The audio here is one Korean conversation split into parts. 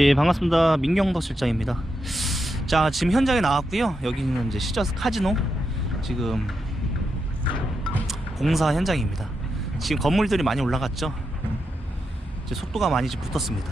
예, 반갑습니다. 민경덕 실장입니다. 자, 지금 현장에 나왔고요. 여기는 이제 시저스 카지노 지금 공사 현장입니다. 지금 건물들이 많이 올라갔죠. 이제 속도가 많이 지금 붙었습니다.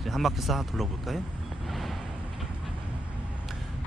이제 한 바퀴 싹 돌려볼까요?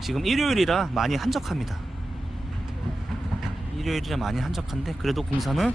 지금 일요일이라 많이 한적합니다. 일요일이라 많이 한적한데 그래도 공사는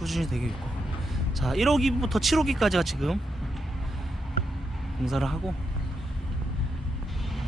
꾸준히 되고 있고 자 1호기부터 7호기까지가 지금 공사를 하고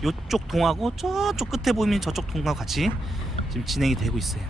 요쪽 동하고 저쪽 끝에 보이면 저쪽 동과 같이 지금 진행이 되고 있어요.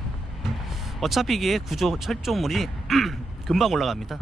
어차피 이게 구조 철조물이 금방 올라갑니다.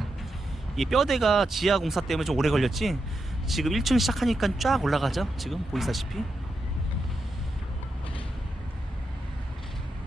이 뼈대가 지하 공사 때문에 좀 오래 걸렸지 지금 1층 시작하니까 쫙 올라가죠? 지금 보이시다시피.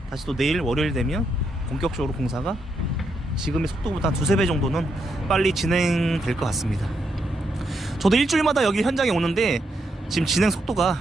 다시 또 내일 월요일 되면 본격적으로 공사가 지금의 속도보다 한 두세 배 정도는 빨리 진행될 것 같습니다. 저도 일주일마다 여기 현장에 오는데 지금 진행 속도가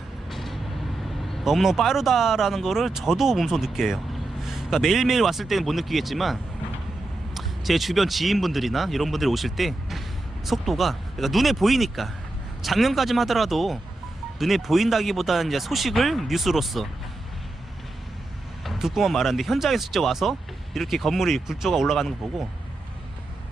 너무너무 빠르다라는 거를 저도 몸소 느껴요. 그러니까 매일매일 왔을 때는 못 느끼겠지만 제 주변 지인분들이나 이런 분들이 오실 때 속도가 그러니까 눈에 보이니까 작년까지만 하더라도 눈에 보인다기보다는 이제 소식을 뉴스로서 듣고만 말았는데 현장에 직접 와서 이렇게 건물이 굴조가 올라가는 거 보고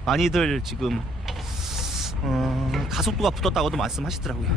많이들 지금 어, 가속도가 붙었다고도 말씀하시더라고요.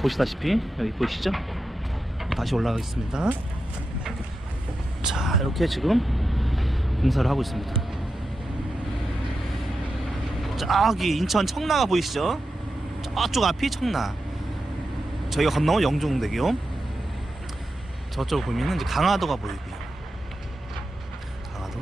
보시다시피 여기 보이시죠? 다시 올라가겠습니다. 자 이렇게 지금 공사를 하고 있습니다. 저기 인천 청라가 보이시죠? 저쪽 앞이 청라. 저희가 건너온 영종대교. 저쪽 보면은 이제 강화도가 보이고요. 강화도.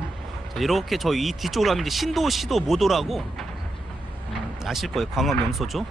자, 이렇게 저이 뒤쪽으로 가면 이제 신도, 시도, 모도라고 음, 아실 거예요. 광화 명소죠.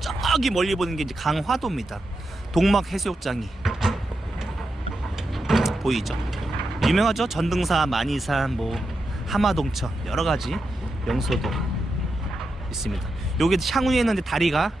저기 멀리 보는 게 이제 강화도입니다. 동막 해수욕장이 보이죠. 유명하죠. 전등산, 만이산, 뭐 하마동천 여러 가지 명소도 있습니다. 여기 향후에는 다리가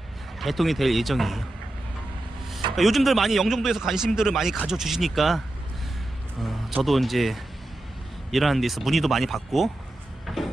개통이 될 예정이에요. 그러니까 요즘들 많이 영종도에서 관심들을 많이 가져주시니까 어, 저도 이제 일하는 데서 문의도 많이 받고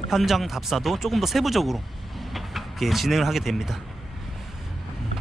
현장 답사도 조금 더 세부적으로 진행을 하게 됩니다. 음.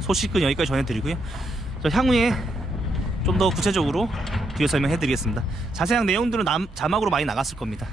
소식은 여기까지 전해드리고요. 저 향후에 좀 더 구체적으로 뒤에 설명해드리겠습니다. 자세한 내용들은 남- 자막으로 많이 나갔을 겁니다.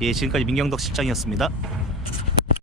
예, 지금까지 민경덕 실장이었습니다.